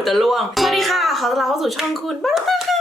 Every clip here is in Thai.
รีโมทจะล่วง สวัสดีค่ะ ขอต้อนรับเข้าสู่ช่องคุณบ้าตาค่ะ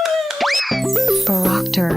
Proctor.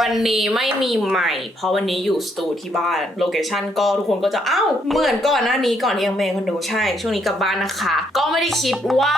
วันนี้ไม่มีใหม่ เพราะวันนี้อยู่สตูที่บ้าน โลเคชันก็ทุกคนก็จะอ้าวเหมือนก่อนหน้านี้ก่อนที่ยังเมย์คอนโดใช่ ช่วงนี้กลับบ้านนะคะ ก็ไม่ได้คิดว่า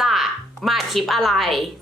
จะมาอัดคลิปอะไร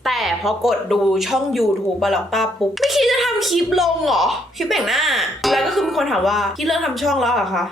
แต่พอกดดูช่อง YouTube บาล็อกตาปุ๊บ ไม่คิดจะทำคลิปลงเหรอ คลิปแต่งหน้า แล้วก็คือมีคนถามว่าที่เลิกทำช่องแล้วเหรอคะ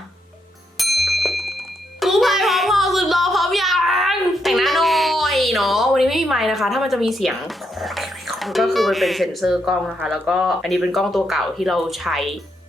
กูไปพร้อมพอสุดรอพร้อมยังแต่งหน้าหน่อยเนาะวัน นี้ไม่มีไมค์นะคะ ถ้ามันจะมีเสียงก็คือมันเป็นเซ็นเซอร์กล้องนะคะ แล้วก็อันนี้เป็นกล้องตัวเก่าที่เราใช้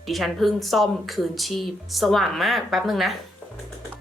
ดิฉันเพิ่งซ่อมคืนชีพ สว่างมากแป๊บนึงนะ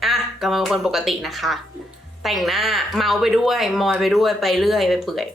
อะกลับมาเป็นคนปกตินะคะ แต่งหน้าเมาไปด้วย มอยไปด้วยไปเรื่อยไปเปื่อย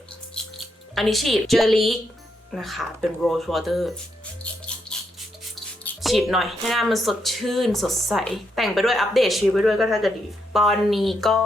อันนี้ฉีดเจอลีกนะคะ เป็นโรสวอเตอร์ ฉีดหน่อยให้หน้ามันสดชื่นสดใส แต่งไปด้วยอัปเดตชีวิตไปด้วยก็ถ้าจะดี ตอนนี้ก็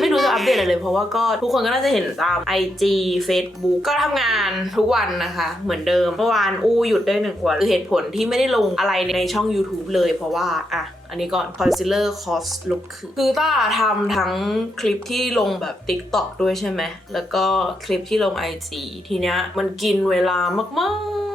ไม่รู้จะอัปเดตอะไรเลย เพราะว่าก็ทุกคนก็น่าจะเห็นตาม IG Facebook ก็ทำงานทุกวันนะคะ เหมือนเดิมเมื่อวานอู้หยุดได้หนึ่งวันคือเหตุผลที่ไม่ได้ลงอะไรในช่อง YouTube เลยเพราะว่าอะอันนี้ก่อน concealer cost look คือคือต้าทำทั้งคลิปที่ลงแบบ TikTok ด้วยใช่ไหมแล้วก็คลิปที่ลง IG ทีเนี้ยมันกินเวลามากๆ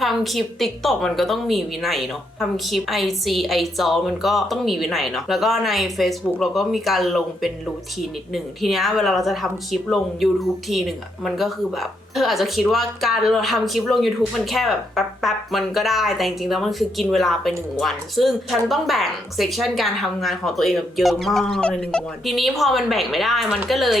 ทำคลิป TikTok มันก็ต้องมีวินัยเนาะทำคลิป IG ไอจอมันก็ต้องมีวินัยเนาะแล้วก็ใน Facebook เราก็มีการลงเป็นรูทีนนิดหนึ่งทีเนี้ยเวลาเราจะทำคลิปลง YouTube ทีหนึ่งอะมันก็คือแบบเธออาจจะคิดว่าการเราทำคลิปลง YouTube มันแค่แบบแป๊บๆมันก็ได้แต่จริงๆแล้วมันคือกินเวลาไปหนึ่งวัน ซึ่งฉันต้องแบ่งเซกชันการทำงานของตัวเองแบบเยอะมากในหนึ่งวัน ทีนี้พอมันแบ่งไม่ได้มันก็เลย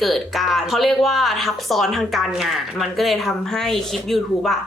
เกิดการเขาเรียกว่าทับซ้อนทางการงาน มันก็เลยทำให้คลิป YouTube อะ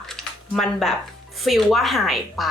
มันแบบฟิลว่าหายไป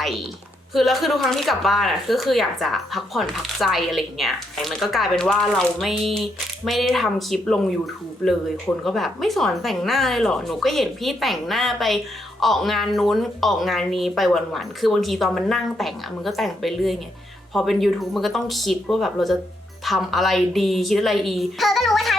คือแล้วคือทุกครั้งที่กลับบ้านอะก็คืออยากจะพักผ่อนพักใจอะไรเงี้ยมันก็กลายเป็นว่าเราไม่ไม่ได้ทำคลิปลง YouTube เลย คนก็แบบไม่สอนแต่งหน้าเลยเหรอ หนูก็เห็นพี่แต่งหน้าไปออกงานนู้นออกงานนี้ไปวันๆ คือบางทีตอนมันนั่งแต่งอะมันก็แต่งไปเรื่อยไง พอเป็น YouTube มันก็ต้องคิดว่าแบบเราจะทำอะไรดีคิดอะไรดี เธอก็รู้ว่าฉันอะแต่งหน้า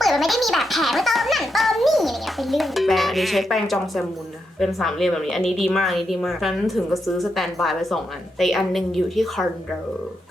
เปื่อยมันไม่ได้มีแบบแผลไว้เติมนั่นเติมนี่อะไรเงี้ยเป็นเรื่องแปรงอันนี้ใช้แป้งจองแซมมุนนะคะเป็นสามเหลี่ยมแบบนี้ อันนี้ดีมากอันนี้ดีมากฉันถึงก็ซื้อสแตนบายไปสองอัน แต่อีกอันหนึ่งอยู่ที่คอนโด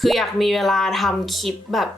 คืออยากมีเวลาทำคลิปแบบ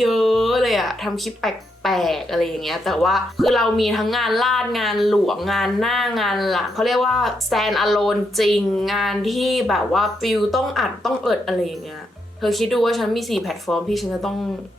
เยอะๆเลยอะทำคลิปแปลกๆอะไรอย่างเงี้ยแต่ว่าคือเรามีทั้งงานลาดงานหลวงงานหน้างานหลังเขาเรียกว่า stand alone จริง งานที่แบบว่าฟิลต้องอัดต้องเอิดอะไรอย่างเงี้ยเธอคิดดูว่าฉันมี 4 แพลตฟอร์มที่ฉันจะต้อง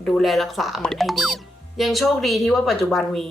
ดูแลรักษามันให้ดี ยังโชคดีที่ว่าปัจจุบันมี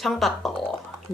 ช่างตัดต่อ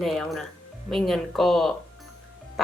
แล้วนะ ไม่เงินก็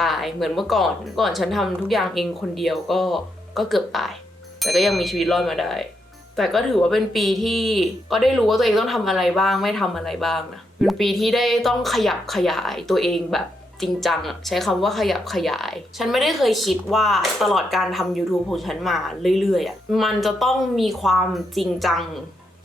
ตายเหมือนเมื่อก่อนก่อนฉันทำทุกอย่างเองคนเดียวก็ก็เกือบตาย แต่ก็ยังมีชีวิตรอดมาได้ แต่ก็ถือว่าเป็นปีที่ก็ได้รู้ว่าตัวเองต้องทำอะไรบ้างไม่ทำอะไรบ้างนะเป็นปีที่ได้ต้องขยับขยายตัวเองแบบจริงจังอะใช้คำว่าขยับขยาย ฉันไม่ได้เคยคิดว่าตลอดการทำ YouTube ของฉันมาเรื่อยๆอะมันจะต้องมีความจริงจัง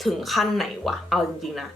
ถึงขั้นไหนวะ เอาจริงๆนะ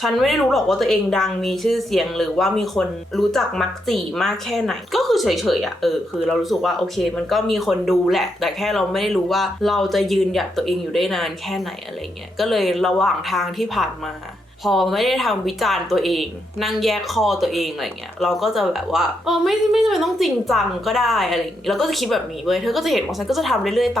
ฉันไม่ได้รู้หรอกว่าตัวเองดังมีชื่อเสียงหรือว่ามีคนรู้จักมักจีมากแค่ไหน ก็คือเฉยๆอะ่ะเออคือเรารู้สึกว่าโอเค มันก็มีคนดูแหละ แต่แค่เราไม่ได้รู้ว่าเราจะยืนหยัดตัวเองอยู่ได้นานแค่ไหนอะไรเงี้ยก็เลยระหว่างทางที่ผ่านมา พอไม่ได้ทำวิจารณ์ตัวเอง นั่งแยกข้อตัวเองอะไรเงี้ยเราก็จะแบบว่าเออไม่ไม่จำเป็นต้องจริงจังก็ได้อะไรอย่างงี้เราก็จะคิดแบบนี้เว้ยเธอก็จะเห็นว่าฉันก็จะทำเรื่อยๆต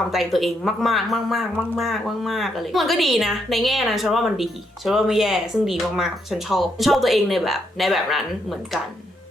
ามใจตัวเองมากๆ มากๆ มากๆมากๆมากๆอะไรมันก็ดีนะ ในแง่นั้นฉันว่ามันดีฉันว่าไม่แย่ซึ่งดีมากๆฉันชอบฉันชอบตัวเองในแบบในแบบนั้นเหมือนกัน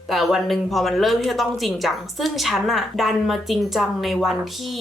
แต่วันหนึ่งพอมันเริ่มที่จะต้องจริงจัง ซึ่งฉันอะดันมาจริงจังในวันที่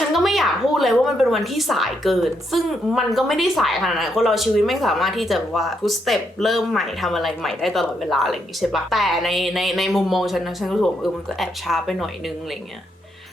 ฉันก็ไม่อยากพูดเลยว่ามันเป็นวันที่สายเกิน ซึ่งมันก็ไม่ได้สายขนาดนั้นคนเราชีวิตไม่สามารถที่จะว่าทุกสเต็ปเริ่มใหม่ทำอะไรใหม่ได้ตลอดเวลาอะไรอย่างงี้ใช่ปะแต่ในในในมุมมองฉันนะฉันก็รู้สึกว่าเออมันก็แอบช้าไปหน่อยนึงอะไรเงี้ย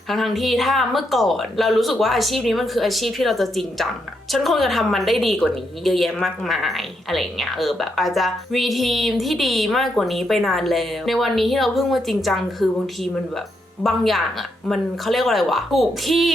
ทั้งทั้งที่ถ้าเมื่อก่อนเรารู้สึกว่าอาชีพนี้มันคืออาชีพที่เราจะจริงจังอะฉันคงจะทำมันได้ดีกว่านี้เยอะแยะมากมายอะไรเงี้ยเออแบบอาจจะมีทีมที่ดีมากกว่านี้ไปนานแล้ว ในวันนี้ที่เราเพิ่งมาจริงจังคือบางทีมันแบบ บางอย่างอะมันเขาเรียกว่าอะไรวะถูกที่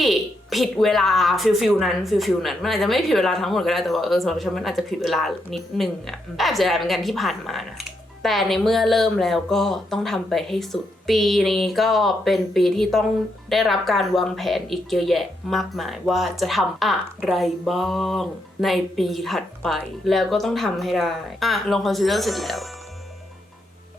ผิดเวลาฟิลฟิลนั้นฟิลฟิลนั้น มันอาจจะไม่ผิดเวลาทั้งหมดก็ได้แต่ว่าเออสำหรับฉันมันอาจจะผิดเวลานิดนึงอะแอบเสียดายเหมือนกันที่ผ่านมานะแต่ในเมื่อเริ่มแล้วก็ต้องทำไปให้สุด ปีนี้ก็เป็นปีที่ต้องได้รับการวางแผนอีกเยอะแยะมากมายว่าจะทำอะไรบ้างในปีถัดไป แล้วก็ต้องทำให้ได้ อะลงคอนซีลเลอร์เสร็จแล้ว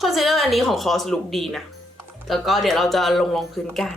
คอนซีลเลอร์อันนี้ของคอสลุกดีนะ แล้วก็เดี๋ยวเราจะลงรองพื้นกัน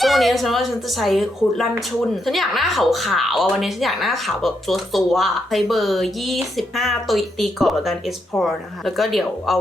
สช่งวงนี้ฉันว่าฉันจะใช้คูดลั่นชุน ฉันอยากหน้าขาวๆอะวันนี้ฉันอยากหน้าขาวแบบตัวๆอะใช้เบอร์ 25ตัวตีกรอบแล้วกัน S p o r นะคะ แล้วก็เดี๋ยวเอา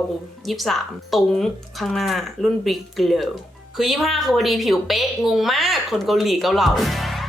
23 ตุ้งข้างหน้ารุ่น Big Glow คือ 25 คือพอดีผิวเป๊ะ งงมาก คนเกาหลีเกาเหลา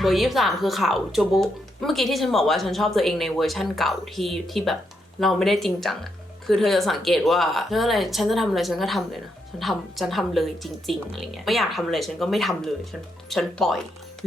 เบอร์ 23 คือขาวโจบุ เมื่อกี้ที่ฉันบอกว่าฉันชอบตัวเองในเวอร์ชั่นเก่าที่ที่แบบเราไม่ได้จริงจังอะคือเธอจะสังเกตว่าฉันอะไรฉันจะทำอะไรฉันก็ทำเลยนะ ฉันทำฉันทำเลยจริง ๆอะไรเงี้ยไม่อยากทำอะไรฉันก็ไม่ทำเลยฉันฉันปล่อย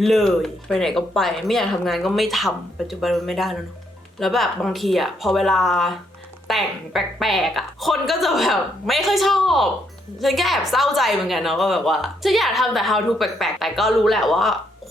เลยไปไหนก็ไป ไม่อยากทำงานก็ไม่ทำปัจจุบันมันไม่ได้แล้วเนอะแล้วแบบบางทีอะพอเวลาแต่งแปลกๆอะคนก็จะแบบไม่ค่อยชอบฉันก็แอบเศร้าใจเหมือนกันเนาะก็แบบว่าฉันอยากทำแต่ how to แปลกๆ แต่ก็รู้แหละว่า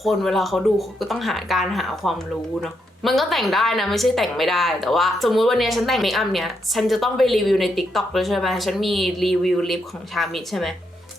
คนเวลาเขาดูเขาก็ต้องหาการหาความรู้เนาะ มันก็แต่งได้นะ ไม่ใช่แต่งไม่ได้ แต่ว่า สมมุติวันเนี้ยฉันแต่งเมคอัพเนี้ยฉันจะต้องไปรีวิวใน t ิ k t o k ด้วยใช่ไหมฉันมีรีวิวลิปของชามิใช่ไหม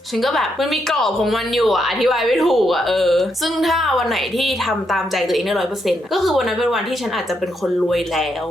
ฉันก็แบบมันมีกรอบของมันอยู่อะอธิบายไม่ถูกอะเออ ซึ่งถ้าวันไหนที่ทำตามใจตัวเองได้ร้อยเปอร์เซ็นต์ก็คือวันนั้นเป็นวันที่ฉันอาจจะเป็นคนรวยแล้ว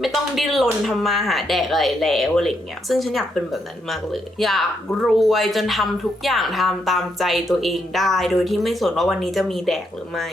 ไม่ต้องดิ้นรนทำมาหาแดกอะไรแล้วอะไรเงี้ยซึ่งฉันอยากเป็นแบบนั้นมากเลย อยากรวยจนทำทุกอย่างทำตามใจตัวเองได้ โดยที่ไม่สนว่าวันนี้จะมีแดกหรือไม่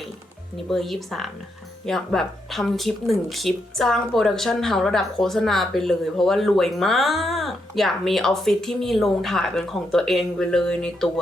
นี่เบอร์ยี่สิบสามนะคะ อยากแบบทำคลิปหนึ่งคลิป จ้างโปรดักชันเฮาระดับโฆษณาไปเลย เพราะว่ารวยมาก อยากมีออฟฟิศที่มีโรงถ่ายเป็นของตัวเองไปเลยในตัว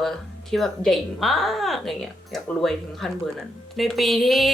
ที่แบบใหญ่มากอะไรเงี้ยอยากรวยถึงขั้นเบอร์นั้น ในปีที่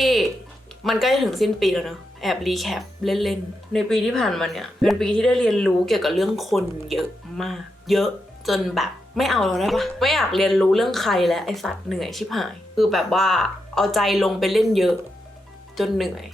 มันใกล้ถึงสิ้นปีแล้วเนอะแอบรีแคปเล่นๆ ในปีที่ผ่านมาเนี่ย เป็นปีที่ได้เรียนรู้เกี่ยวกับเรื่องคนเยอะมาก เยอะจนแบบไม่เอาแล้วได้ปะไม่อยากเรียนรู้เรื่องใครแล้วไอสัตว์เหนื่อยชิบหาย คือแบบว่าเอาใจลงไปเล่นเยอะ จนเหนื่อย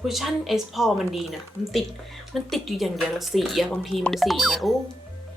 คุชชั่นเอสพอมันดีนะ มันติด มันติดอยู่อย่างเดียวสีอะบางทีมันสีนะโอ้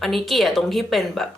อันนี้เกลี่ยตรงที่เป็นแบบ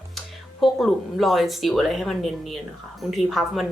พวกหลุมรอยสิวอะไรให้มันเนียนๆนะคะ บางทีพัฟมัน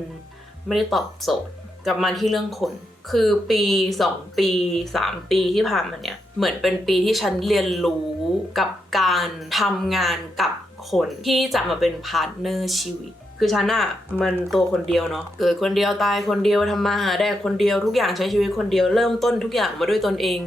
ไม่ได้ตอบโจทย์กลับมาที่เรื่องคนคือปีสองปีสามปีที่ผ่านมาเนี่ย เหมือนเป็นปีที่ฉันเรียนรู้กับการทำงานกับคนที่จะมาเป็นพาร์ทเนอร์ชีวิต คือฉันอะมันตัวคนเดียวเนาะเกิดคนเดียวตายคนเดียวทำมาหาแดกคนเดียวทุกอย่างใช้ชีวิตคนเดียวเริ่มต้นทุกอย่างมาด้วยตนเอง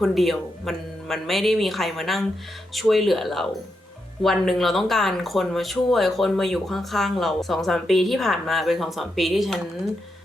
คนเดียวมันมันไม่ได้มีใครมานั่งช่วยเหลือเรา วันหนึ่งเราต้องการคนมาช่วย คนมาอยู่ข้างๆ เราสองสามปีที่ผ่านมาเป็นสองสามปีที่ฉัน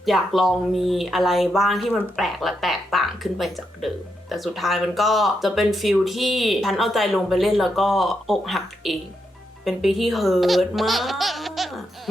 อยากลองมีอะไรบ้างที่มันแปลกและแตกต่างขึ้นไปจากเดิม แต่สุดท้ายมันก็จะเป็นฟิลที่ฉันเอาใจลงไปเล่นแล้วก็อกหักเอง เป็นปีที่เฮิร์ตมาก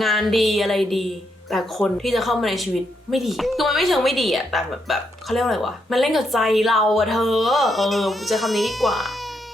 งานดีอะไรดี แต่คนที่จะเข้ามาในชีวิตไม่ดีคือมันไม่เชิงไม่ดีอะแต่แบบแบบเขาเรียกว่าอะไรวะ มันเล่นกับใจเราอะเธอ เออจะคำนี้ดีกว่า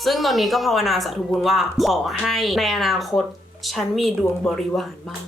ซึ่งตอนนี้ก็ภาวนาสาธุบุญว่าขอให้ในอนาคตฉันมีดวงบริวารบ้าง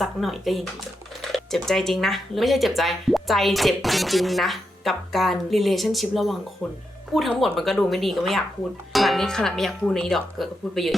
สักหน่อยก็ยังดีเจ็บใจจริงนะ ไม่ใช่เจ็บใจ ใจเจ็บจริงๆนะ กับการ relationship ระหว่างคน พูดทั้งหมดมันก็ดูไม่ดีก็ไม่อยากพูดขนาดนี้ขนาดไม่อยากพูดในดอกเกิดก็พูดไปเยอะ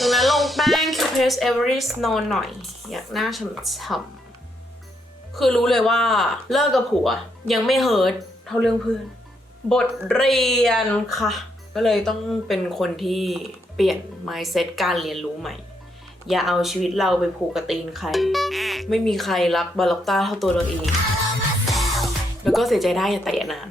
อีกดังนั้นลงแป้ง Q Press Every Snow หน่อย อยากหน้าฉ่ำๆคือรู้เลยว่าเลิกกับผัว ยังไม่เฮิร์ตเท่าเรื่องเพื่อน บทเรียนค่ะ ก็เลยต้องเป็นคนที่เปลี่ยน mindset การเรียนรู้ใหม่ อย่าเอาชีวิตเราไปผูกกับตีนใคร ไม่มีใครรักบาล็อกต้าเท่าตัวเราเอง แล้วก็เสียใจได้อย่าแต่อย่านาน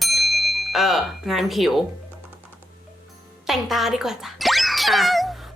เออ งานผิว แต่งตาดีกว่าจ้ะอะ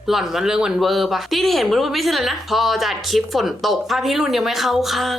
หล่อนมันเรื่องวันเวอร์ปะที่ที่เห็นมันไม่ใช่เลยนะ พอจัดคลิปฝนตกภาพพี่รุ่นยังไม่เข้าข้าง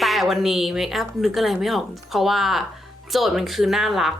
แต่วันนี้เมคอัพนึกอะไรไม่ออก เพราะว่าโจทย์มันคือน่ารัก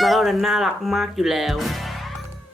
แล้วเรานั้นน่ารักมากอยู่แล้ว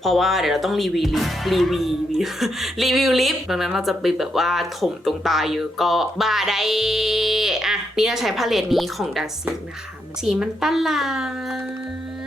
เพราะว่าเดี๋ยวเราต้องรีวิวลิปรีวิวรีวิวลิปดังนั้นเราจะไปแบบว่าถมตรงตาเยอะก็บาได้อะนี่เราใช้พาเลตนี้ของดาซินะคะสีมันตลา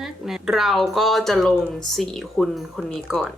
ดนะเราก็จะลงสีคุณคนนี้ก่อน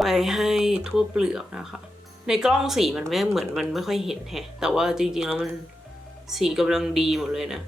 ไปให้ทั่วเปลือกนะคะ ในกล้องสีมันไม่เหมือนมันไม่ค่อยเห็นแฮะ แต่ว่าจริงๆแล้วมันสีกำลังดีหมดเลยนะ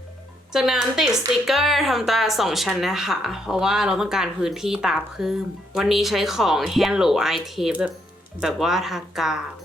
จากนั้นติดสติกเกอร์ทำตาสองชั้นนะคะ เพราะว่าเราต้องการพื้นที่ตาเพิ่ม วันนี้ใช้ของ Hello Eye Tape แบบแบบว่าทากาว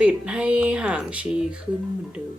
ติดให้ห่างชีขึ้นเหมือนเดิม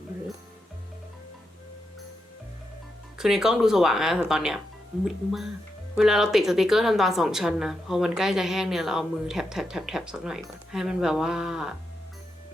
คือในกล้องดูสว่างนะแต่ตอนเนี้ยมืดมาก เวลาเราติดสติกเกอร์ทำตาสองชั้นนะพอมันใกล้จะแห้งเนี่ยเราเอามือแทบแทบแทบแทบสักหน่อยก่อนให้มันแบบว่า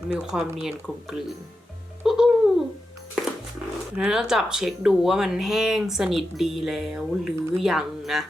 มีความเนียนกลมกลืนนั้นเราจับเช็คดูว่ามันแห้งสนิทดีแล้วหรือยังนะ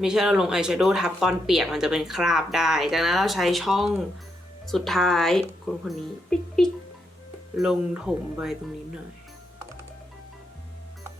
ไม่ใช่เราลงอายแชโดว์ทับตอนเปียกมันจะเป็นคราบได้ จากนั้นเราใช้ช่องสุดท้ายคนคนนี้ปิ๊กปิ๊กลงถมไปตรงนี้หน่อย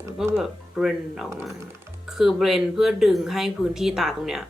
แล้วก็แบบเบรนออกมา คือเบรนเพื่อดึงให้พื้นที่ตาตรงเนี้ย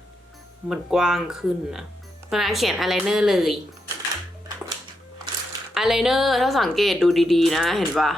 มันกว้างขึ้นนะตอนนั้นเขียนอายไลเนอร์เลยอายไลเนอร์ถ้าสังเกตดูดีๆ นะเห็นปะ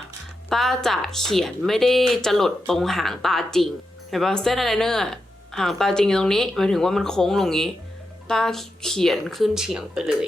ตาจะเขียนไม่ได้จะหลดตรงหางตาจริง เห็นปะเส้นอายไลเนอร์หางตาจริงตรงนี้หมายถึงว่ามันโค้งลงนี้ ตาเขียนขึ้นเฉียงไปเลย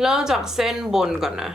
เริ่มจากเส้นบนก่อนนะ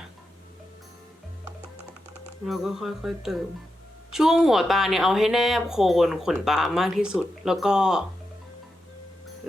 แล้วก็ค่อยๆเติม ช่วงหัวตาเนี่ยเอาให้แนบโคนขนตามากที่สุดแล้วก็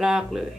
ลากเลย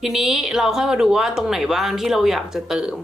ทีนี้เราค่อยมาดูว่าตรงไหนบ้างที่เราอยากจะเติม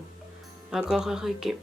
แล้วก็ค่อยๆเก็บ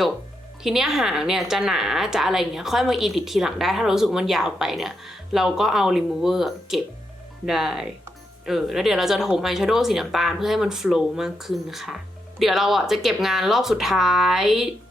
จบ ทีเนี้ยหางเนี่ยจะหนาจะอะไรเงี้ยค่อยมาอีดิททีหลังได้ ถ้าเราสึกมันยาวไปเนี่ย เราก็เอา remover เก็บได้ เออ แล้วเดี๋ยวเราจะถมอายแชโดว์สีน้ำตาลเพื่อให้มันโฟล์มากขึ้นนะคะ เดี๋ยวเราอะจะเก็บงานรอบสุดท้าย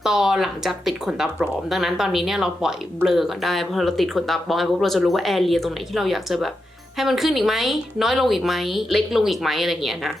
ตอนหลังจากติดขนตาปลอม ดังนั้นตอนนี้เนี่ยเราปล่อยเบลอก่อนได้เพราะเราติดขนตาปลอมปุ๊บเราจะรู้ว่าแอเรียตรงไหนที่เราอยากจะแบบ ให้มันขึ้นอีกไหมน้อยลงอีกไหมเล็กลงอีกไหมอะไรเงี้ยนะ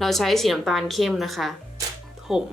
เราใช้สีน้ำตาลเข้มนะคะถม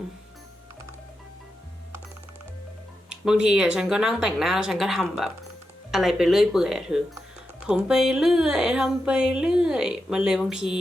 บางทีอะฉันก็นั่งแต่งหน้าแล้วฉันก็ทำแบบอะไรไปเรื่อยเปื่อยอะเธอถมไปเรื่อยทำไปเรื่อย มันเลยบางที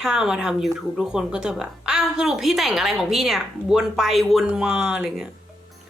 ถ้ามาทำ YouTube ทุกคนก็จะแบบ อ้าวสรุปพี่แต่งอะไรของพี่เนี่ย วนไปวนมาอะไรเงี้ย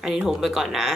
อันนี้ถมไปก่อนนะ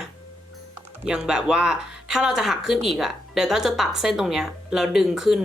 ยังแบบว่าถ้าเราจะหักขึ้นอีกอะเดี๋ยวต้าจะตัดเส้นตรงเนี้ยแล้วดึงขึ้น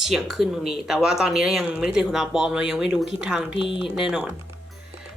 เฉียงขึ้นตรงนี้ แต่ว่าตอนนี้เรายังไม่ได้ติดขนตาปลอม เรายังไม่รู้ทิศทางที่แน่นอน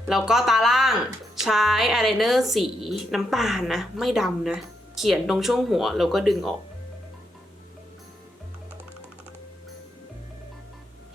แล้วก็ตาล่างใช้อายไลเนอร์สีน้ำตาลนะ ไม่ดำนะ เขียนตรงช่วงหัวแล้วก็ดึงออก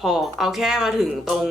พอเอาแค่มาถึงตรง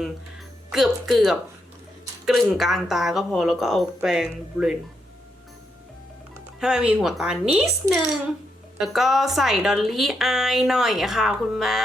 เกือบเกือบกลึงกลางตาก็พอแล้วก็เอาแปรงเบรนถ้ามันมีหัวตานิดนึง แล้วก็ใส่ดอลลี่อายหน่อยค่ะ คุณแม่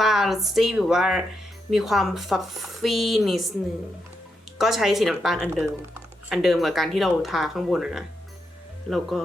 ตาซีแบบว่ามีความฟัฟฟี่นิดนึง ก็ใช้สีน้ำตาลอันเดิม อันเดิมกับการที่เราทาข้างบนนะ แล้วก็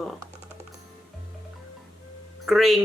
เกรง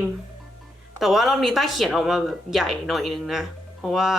แต่ว่ารอบนี้ต้าเขียนออกมาแบบใหญ่หน่อยนึงนะ เพราะว่า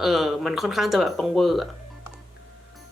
เออมันค่อนข้างจะแบบต้องเวอร์อะ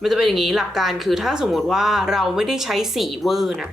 มันจะเป็นอย่างนี้หลักการคือถ้าสมมติว่าเราไม่ได้ใช้สีเวอร์นะ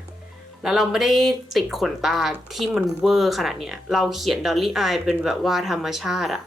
แล้วเราไม่ได้ติดขนตาที่มันเวอร์ขนาดเนี้ยเราเขียนดอลลี่อายเป็นแบบว่าธรรมชาติอะ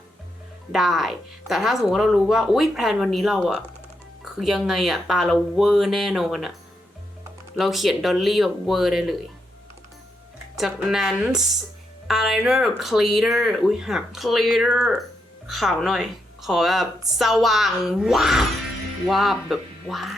ได้ แต่ถ้าสมมติเรารู้ว่าอุ้ยแพลนวันนี้เราอะคือยังไงอะตาเราเวอร์แน่นอนอะเราเขียนดอลลี่แบบเวอร์ได้เลย จากนั้น eyeliner cleaner อุ้ยหัก cleaner ขาวหน่อย ขอแบบสว่างวาบวาบแบบวา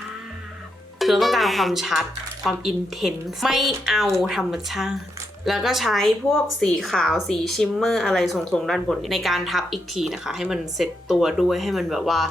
บเธอต้องการความชัดความอินเทนส์ไม่เอาธรรมชาติ แล้วก็ใช้พวกสีขาวสีชิมเมอร์อะไรทรงๆด้านบนในการทับอีกทีนะคะ ให้มันเซ็ตตัวด้วยให้มันแบบว่า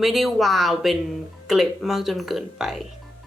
ไม่ได้วาวเป็นเกล็ดมากจนเกินไป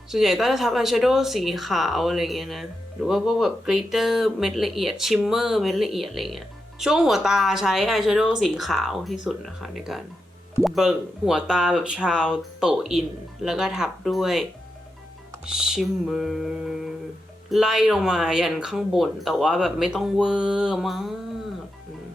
ส่วนใหญ่ต้าจะทับอายแชโดว์สีขาวอะไรเงี้ยนะ หรือว่าพวกแบบกลิตเตอร์เม็ดละเอียดชิมเมอร์เม็ดละเอียดอะไรเงี้ย ช่วงหัวตาใช้อายแชโดว์สีขาวที่สุดนะคะในการเบิ่งหัวตาแบบชาวโตอิน แล้วก็ทับด้วยชิมเมอร์ไล่ลงมายันข้างบน แต่ว่าแบบไม่ต้องเวอร์มากม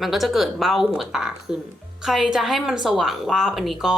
มันก็จะเกิดเบ้าหัวตาขึ้น ใครจะให้มันสว่างวาบอันนี้ก็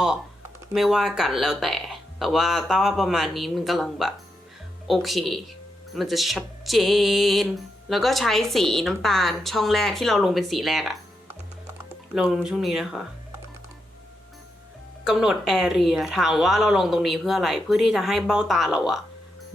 ไม่ว่ากันแล้วแต่ แต่ว่าต้าว่าประมาณนี้มันกำลังแบบ โอเค มันจะชัดเจน แล้วก็ใช้สีน้ำตาลช่องแรกที่เราลงเป็นสีแรกอะลงช่วงนี้นะคะกำหนดแอเรียถามว่าเราลงตรงนี้เพื่ออะไรเพื่อที่จะให้เบ้าตาเราอะ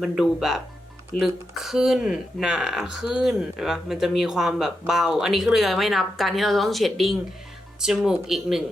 มันดูแบบลึกขึ้น หนาขึ้นเห็นปะมันจะมีความแบบเบา อันนี้ก็เลยไม่นับการที่เราต้องเชดดิ้งจมูกอีกหนึ่ง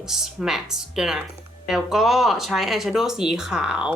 แมทด้วยนะ แล้วก็ใช้อายแชโดว์สีขาว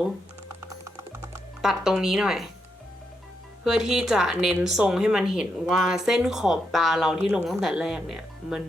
ตัดตรงนี้หน่อย พื่อที่จะเน้นทรงให้มันเห็นว่าเส้นขอบตาเราที่ลงตั้งแต่แรกเนี่ย มัน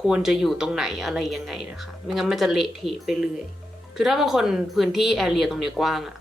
ควรจะอยู่ตรงไหนอะไรยังไงนะคะ ไม่งั้นมันจะเละเทะไปเรื่อยคือถ้าบางคนพื้นที่แอเรียตรงนี้กว้างอะ่ะ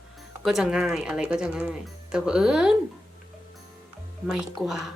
ก็จะง่ายอะไรก็จะง่าย แต่เผอิญไม่กว้าง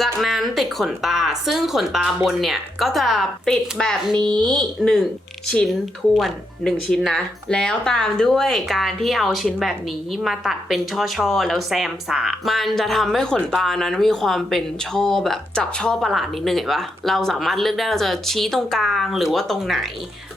จากนั้นติดขนตาซึ่งขนตาบนเนี่ย ก็จะติดแบบนี้หนึ่ง ชิ้นท้วน 1 ชิ้นนะ แล้วตามด้วยการที่เอาชิ้นแบบนี้มาตัดเป็นช่อๆ แล้วแซมสามันจะทำให้ขนตานั้นมีความเป็นช่อแบบจับช่อประหลาดนิดนึงเห็นปะเราสามารถเลือกได้เราจะชี้ตรงกลางหรือว่าตรงไหน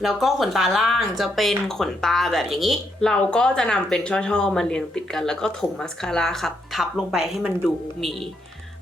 แล้วก็ขนตาล่างจะเป็นขนตาแบบอย่างนี้ เราก็จะนำเป็นช่อๆมาเรียงติดกัน แล้วก็ถมมัสคาร่าครับทับลงไปให้มันดูมี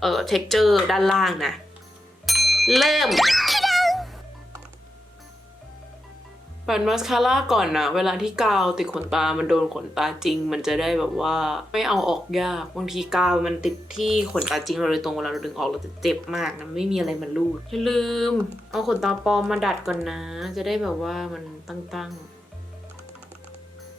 เอ่อ texture ด้านล่างนะ เริ่ม ปัดมัสคาร่าก่อนนะเวลาที่กาวติดขนตา มันโดนขนตาจริง มันจะได้แบบว่าไม่เอาออกยาก บางทีกาวมันติดที่ขนตาจริงเราเลยตรงเวลาเราดึงออกเราจะเจ็บมากนะไม่มีอะไรมันรูดอย่าลืม เอาขนตาปลอมมาดัดก่อนนะ จะได้แบบว่ามันตั้งๆ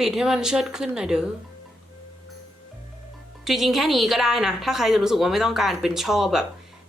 ติดให้มันเชิดขึ้นหน่อยเด้อ จริงๆ แค่นี้ก็ได้นะ ถ้าใครจะรู้สึกว่าไม่ต้องการเป็นช่อแบบ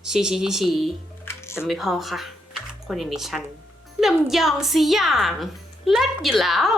ชี้ชี้ชี้ชี้ แต่ไม่พอค่ะ คนอย่างดิฉันลำยองสิอย่างเลิศอยู่แล้ว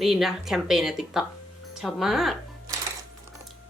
นี่นะแคมเปญในติ๊กต็อกชอบมาก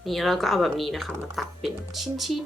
นี่เราก็เอาแบบนี้นะคะ มาตัดเป็นชิ้น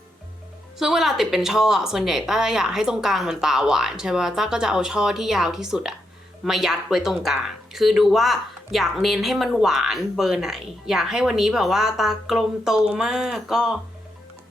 ๆ ซึ่งเวลาติดเป็นช่อส่วนใหญ่ต้าอยากให้ตรงกลางมันตาหวานใช่ป่ะต้าก็จะเอาช่อที่ยาวที่สุดอะมายัดไว้ตรงกลาง คือดูว่าอยากเน้นให้มันหวานเบอร์ไหน อยากให้วันนี้แบบว่าตากลมโตมากก็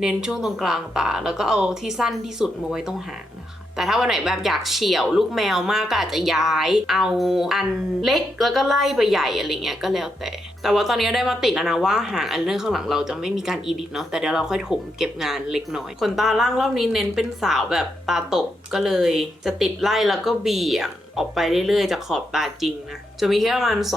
เน้นช่วงตรงกลางตา แล้วก็เอาที่สั้นที่สุดมาไว้ตรงหางนะคะ แต่ถ้าวันไหนแบบอยากเฉียวลูกแมวมากก็อาจจะย้าย เอาอันเล็กแล้วก็ไล่ไปใหญ่อะไรเงี้ยก็แล้วแต่ แต่ว่าตอนนี้ได้มาติดแล้วนะว่าหางอันเรื่องข้างหลังเราจะไม่มีการอีดิทเนาะแต่เดี๋ยวเราค่อยถมเก็บงานเล็กน้อยขนตาล่างรอบนี้เน้นเป็นสาวแบบตาตกก็เลย จะติดไล่แล้วก็เบี่ยงออกไปเรื่อยๆจากขอบตาจริงนะจะมีแค่ประมาณส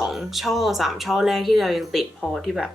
องช่อสามช่อแรกที่เรายังติดพอที่แบบ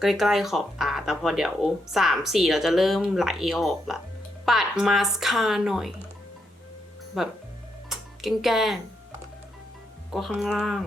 ใกล้ๆขอบตา แต่พอเดี๋ยวสามสี่เราจะเริ่มไหลออกละปัดมาสคาหน่อย แบบแกล้งๆก็ข้างล่าง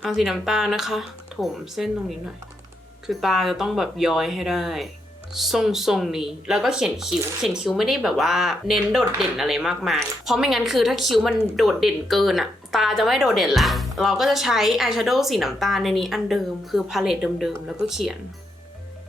เอาสีน้ำตาลนะคะ ถมเส้นตรงนี้หน่อย คือตาจะต้องแบบย้อยให้ได้ทรงทรงๆนี้แล้วก็เขียนคิ้ว เขียนคิ้วไม่ได้แบบว่าเน้นโดดเด่นอะไรมากมาย เพราะไม่งั้นคือถ้าคิ้วมันโดดเด่นเกินอะตาจะไม่โดดเด่นละ เราก็จะใช้อายแชโดว์สีน้ำตาลในนี้อันเดิมคือพาเลตเดิมๆ แล้วก็เขียน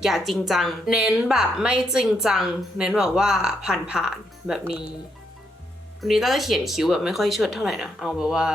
อย่าจริงจัง เน้นแบบไม่จริงจัง เน้นแบบว่าผ่านๆ แบบนี้ วันนี้ต้าจะเขียนคิ้วแบบไม่ค่อยเชิดเท่าไหร่นะ เอาแบบว่า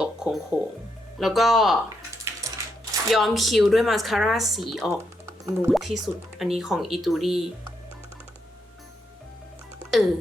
ตกๆ โค้งๆ แล้วก็ย้อมคิ้วด้วยมาสคาร่าสีออกนูดที่สุด อันนี้ของอีตูดี้ เออ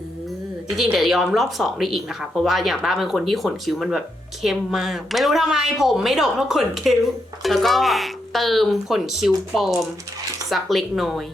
จริงๆเดี๋ยอมรอบสองได้อีกนะคะ เพราะว่าอย่างต้าเป็นคนที่ขนคิ้วมันแบบเข้มมาก ไม่รู้ทำไมผมไม่ดกเท่าขนคิ้ว แล้วก็เติมขนคิ้วปลอมสักเล็กน้อย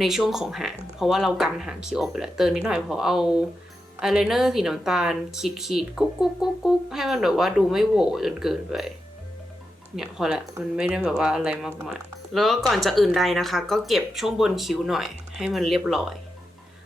ในช่วงของหาง เพราะว่าเรากันหางคิ้วออกไปแล้วเติมนิดหน่อยพอเอาอายไลเนอร์สีน้ำตาลขีดขีดๆกุ๊กกุ๊กกุ๊กกุ๊กให้มันแบบว่าดูไม่โหวจนเกินไป เนี่ยพอละมันไม่ได้แบบว่าอะไรมากมาย แล้วก็ก่อนจะอื่นใดนะคะ ก็เก็บช่วงบนคิ้วหน่อย ให้มันเรียบร้อย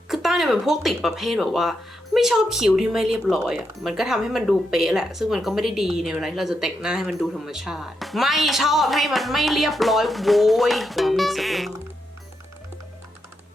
คือต้าเนี่ยเป็นพวกติดประเภทแบบว่า ไม่ชอบคิ้วที่ไม่เรียบร้อยอะ่ะ มันก็ทำให้มันดูเป๊ะแหละ ซึ่งมันก็ไม่ได้ดีในเวลาที่เราจะแต่งหน้าให้มันดูธรรมชาติ ไม่ชอบให้มันไม่เรียบร้อยโว้ยลองอีกสักรอบ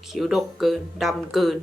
คิ้วดกเกินดำเกิน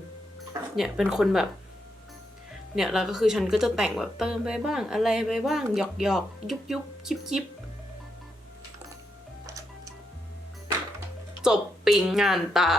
เนี่ยเป็นคนแบบ เนี่ยแล้วก็คือฉันก็จะแต่งแบบเติมไปบ้างอะไรไปบ้างหยอกหยอกยุบยุบยิบยิบ จบปิงงานตา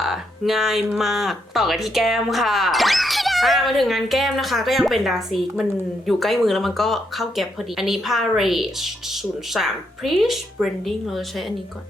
ง่ายมาก ต่อกันที่แก้มค่ะอ่ามาถึงงานแก้มนะคะ ก็ยังเป็นดาซีมันอยู่ใกล้มือแล้วมันก็เข้าแก๊ปพอดี อันนี้ผ้าเรช03 Preach Branding เราจะใช้อันนี้ก่อน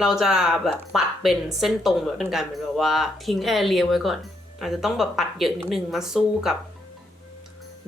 เราจะแบบปัดเป็นเส้นตรงแบบเป็นการเป็นแบบว่าทิ้งแอร์เรียไว้ก่อน อาจจะต้องแบบปัดเยอะนิดนึงมาสู้กับ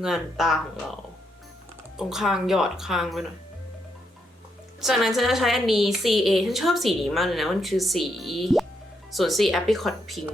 งานตาของเรา ตรงคางหยอดคางไว้หน่อย จากนั้นฉันจะใช้อันนี้ CA ฉันชอบสีนี้มากเลยนะ มันคือสีส่วนสี apricot pink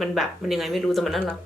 มันแบบมันยังไงไม่รู้แต่มันน่ารัก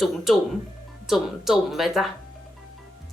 จุ่มจุ่มจุ่มจุ่มไปจ้ะ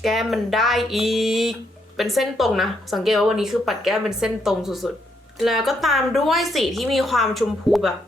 แก้มมันได้อีก เป็นเส้นตรงนะ สังเกตว่าวันนี้คือปัดแก้มเป็นเส้นตรงสุดๆ แล้วก็ตามด้วยสีที่มีความชมพูแบบ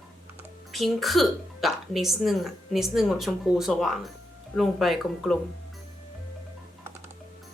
พิงค์ึอะนิดนึงอะนิดนึงแบบชมพูสว่าง ลงไปกลมๆ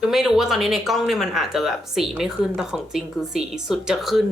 คือไม่รู้ว่าตอนนี้ในกล้องเนี่ยมันอาจจะแบบสีไม่ขึ้นแต่ของจริงคือสีสุดจะขึ้น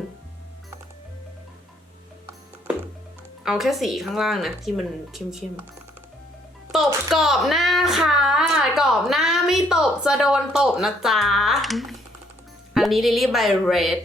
เอาแค่สีข้างล่างนะที่มันเข้มๆตบกรอบหน้าค่ะ กรอบหน้าไม่ตบจะโดนตบนะจ๊ะ อันนี้ Lily by Red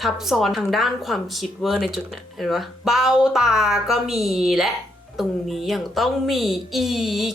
ทับซ้อนทางด้านความคิดเวอร์ในจุดเนี้ยเห็นปะเบ้าตาก็มีและตรงนี้ยังต้องมีอีก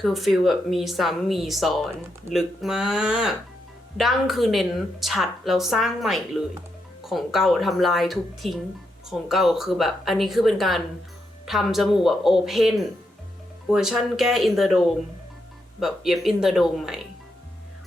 คือฟิลแบบมีซ้ำมีซ้อนลึกมาก ดั้งคือเน้นชัดแล้วสร้างใหม่เลย ของเก่าทำลายทุบทิ้งของเก่าคือแบบ อันนี้คือเป็นการทำจมูกแบบโอเพนเวอร์ชั่นแก้อินเตอร์โดม แบบเย็บอินเตอร์โดมใหม่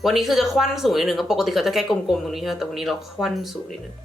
วันนี้คือจะควันสูงนิดหนึ่งปกติเขาจะแก้กลมๆตรงนี้ใช่ไหมแต่วันนี้เราควันสูงนิดหนึ่ง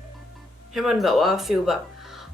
ให้มันแบบว่าฟิลแบบ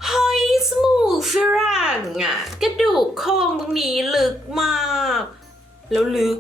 เฮ้ยสมูทฝรั่งอะกระดูกโครงตรงนี้ลึกมาก แล้วลึก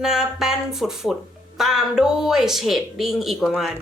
หน้าแป้นฝุดๆ ตามด้วยเชดดิ้งอีกประมาณ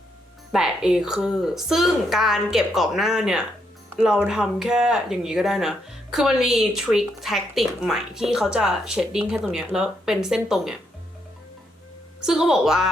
8เอเคอร์ซึ่งการเก็บกรอบหน้าเนี่ย เราทำแค่อย่างนี้ก็ได้นะ คือมันมีทริคแท็กติกใหม่ที่เขาจะเชดดิ้งแค่ตรงเนี้ย แล้วเป็นเส้นตรงเนี่ย ซึ่งเขาบอกว่า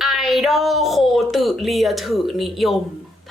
ไอดอลโคตึเลียถือนิยม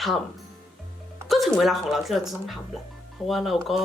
ทำก็ถึงเวลาของเราที่เราจะต้องทำแหละ เพราะว่าเราก็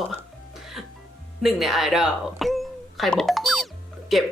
หนึ่งในไอดอล ครบอกเก็บ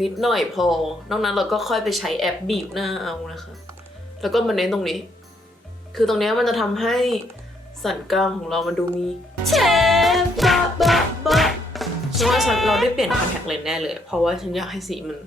นิดหน่อยพอ นอกนั้นเราก็ค่อยไปใช้แอปบีบหน้าเอานะคะ แล้วก็มาเน้นตรงนี้ คือตรงนี้มันจะทำให้สันกรามของเรามันดูมีเชฟบะบะบะฉันว่าฉันเราได้เปลี่ยนคอนแทคเลนส์แน่เลย เพราะว่าฉันอยากให้สีมัน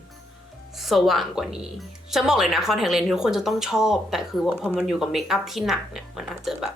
สว่างกว่านี้ ฉันบอกเลยนะคอนแทคเลนส์ทุกคนจะต้องชอบ แต่คือว่าพอมันอยู่กับเมคอัพที่หนักเนี่ย มันอาจจะแบบ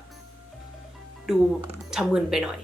ดูทำมึนไปหน่อย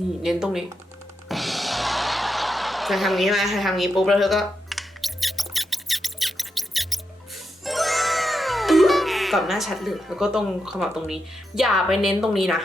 นี่เน้นตรงนี้ เธอทำนี้ไหมเธอทำนี้ปุ๊บแล้วเธอก็กับหน้าชัดเลยแล้วก็ตรงขมับตรงนี้ อย่าไปเน้นตรงนี้นะ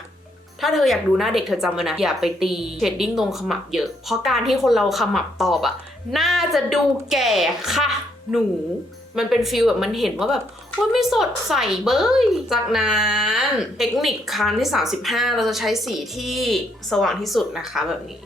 ถ้าเธออยากดูหน้าเด็กเธอจำไว้นะ อย่าไปตีเชดดิ้งตรงขมับเยอะ เพราะการที่คนเราขมับตอบอะน่าจะดูแก่ค่ะ หนู มันเป็นฟิลแบบมันเห็นว่าแบบว่าไม่สดใสเบ้ย จากนั้นเทคนิคครั้งที่ 35 เราจะใช้สีที่สว่างที่สุดนะคะแบบนี้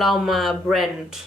เรามาเบรนด์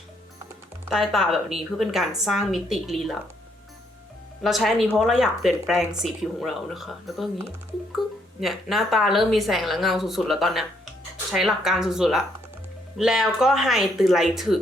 ใต้ตาแบบนี้เพื่อเป็นการสร้างมิติลี้ลับ เราใช้อันนี้เพราะเราอยากเปลี่ยนแปลงสีผิวของเรานะคะ แล้วก็อย่างนี้กุ๊กเนี่ยหน้าตาเริ่มมีแสงและเงาสุดๆ แล้วตอนเนี้ยใช้หลักการสุดๆละ แล้วก็ไฮตือไลท์ถึก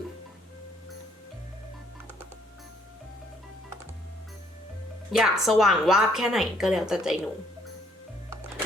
อยากสว่างวาบแค่ไหนก็แล้วแต่ใจหนู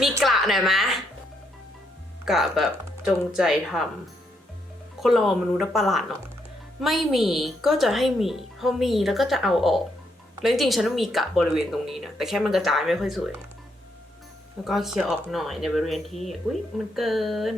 มีกระหน่อยไหมกระแบบจงใจทำ คนเรามนุษย์น่ะประหลาดเนาะไม่มีก็จะให้มีพอมีแล้วก็จะเอาออกแล้วจริงๆฉันต้องมีกะบริเวณตรงนี้นะแต่แค่มันกระจายไม่ค่อยสวย แล้วก็เคลียร์ออกหน่อยในบริเวณที่อุ๊ยมันเกิน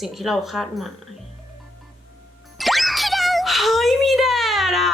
สิ่งที่เราคาดหมายเฮ้ยมีแดดอะ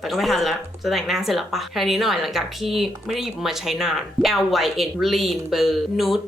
แต่ก็ไม่ทันแล้ว จะแต่งหน้าเสร็จแล้วปะแค่นี้หน่อยหลังจากที่ไม่ได้หยิบมาใช้นาน L Y N Lean Ber Nude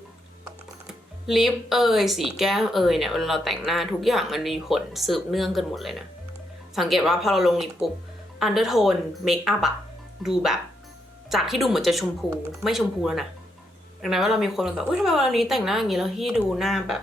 ลิปเอยสีแก้มเอยเนี่ยเวลาเราแต่งหน้าทุกอย่างมันมีผลสืบเนื่องกันหมดเลยนะ สังเกตว่าพอเราลงลิปปุ๊บอันเดอร์โทนเมคอัพอะดูแบบ จากที่ดูเหมือนจะชมพูไม่ชมพูแล้วนะดังนั้นเว่าเรามีคนแบบอุ้ยทำไมวันนี้แต่งหน้าอย่างนี้แล้วที่ดูหน้าแบบ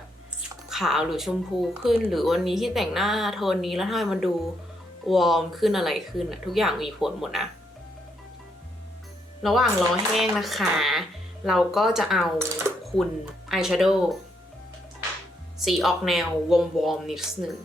ขาวหรือชมพูขึ้น หรือวันนี้ที่แต่งหน้าโทนนี้แล้วทำไมมันดูวอร์มขึ้นอะไรขึ้นอะทุกอย่างมีผลหมดนะระหว่างรอแห้งนะคะ เราก็จะเอา คุณอายแชโดว์สีออกแนววอมวอมนิดหนึ่ง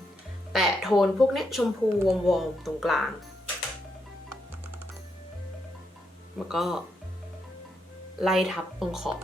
แตะโทนพวกเนี้ยชมพูวอมวอมตรงกลาง แล้วก็ไล่ทับตรงขอบ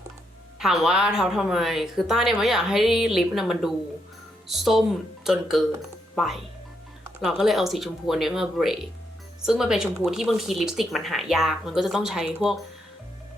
ถามว่าทับทำไม คือต้าเนี่ยไม่อยากให้ลิปนะมันดูส้มจนเกินไป เราก็เลยเอาสีชมพูนเนี้ยมาเบรก ซึ่งมันเป็นชมพูที่บางทีลิปสติกมันหายาก มันก็จะต้องใช้พวก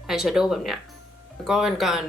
อายแชโดว์แบบเนี้ยแล้วก็เป็นการ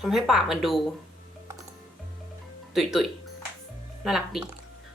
ทำให้ปากมันดู ตุยๆน่ารักดี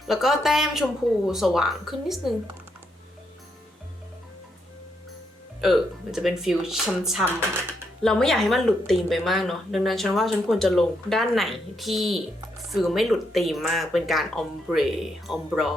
แล้วก็แต้มชมพูสว่างขึ้นนิดนึง เออ มันจะเป็นฟิลช้ำๆ เราไม่อยากให้มันหลุดธีมไปมากเนาะ ดังนั้นฉันว่าฉันควรจะลงด้านไหนที่ฟิลไม่หลุดธีมมาก เป็นการออมเบรออมบรอ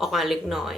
ออกมาเล็กน้อย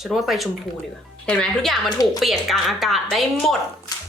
ฉันว่าไปชมพูดีกว่า เห็นไหมทุกอย่างมันถูกเปลี่ยนกลางอากาศได้หมด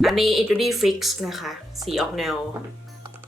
อันนี้ e t u d y Fix นะคะ สีออกแนว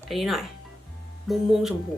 อันนี้หน่อย ม่วงม่วงๆชมพู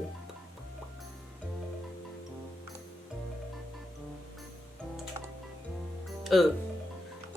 เออ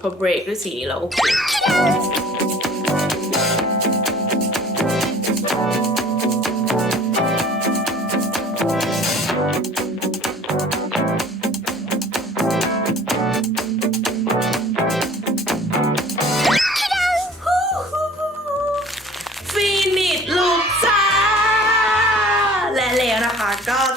พอเบรกด้วยสีนี้แล้วโอเค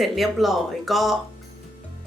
ร็จเรียบร้อยก็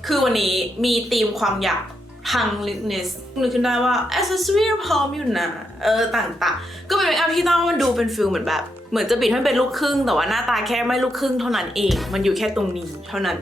คือวันนี้มีธีมความอยากพังลิกเนสนึกขึ้นได้ว่าอ c เซสซอรี่พร้อมอยู่นะ เออ ต่างๆ ก็เป็นเมคอัพที่ต้องมันดูเป็นฟิลเหมือนแบบ เหมือนจะบิดให้เป็นลูกครึ่ง แต่ว่าหน้าตาแค่ไม่ลูกครึ่งเท่านั้นเอง มันอยู่แค่ตรงนี้เท่านั้น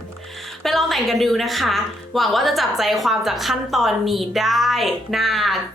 ไปลองแต่งกันดูนะคะ หวังว่าจะจับใจความจากขั้นตอนนี้ได้น่า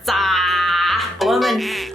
จะเพราะว่ามัน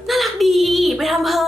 น่ารักดีไปทำเพอ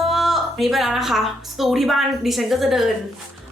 นี่ไปแล้วนะคะ สตูที่บ้านดิฉันก็จะเดิน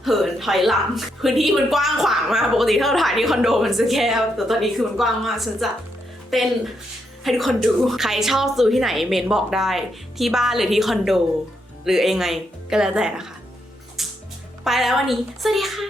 เหินถอยหลัง พื้นที่มันกว้างขวางมาก ปกติถ้าเราถ่ายที่คอนโดมันจะแคบ แต่ตอนนี้คือมันกว้างมาก ฉันจะเต้นให้ทุกคนดู ใครชอบสตูที่ไหนเมนบอกได้ ที่บ้านหรือที่คอนโด หรือยังไงก็แล้วแต่นะคะ ไปแล้ววันนี้ สวัสดีค่ะ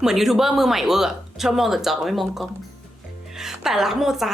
เหมือนยูทูบเบอร์มือใหม่เวอร์อะชอบมองแต่จอไม่มองกล้อง แต่รักโมใจ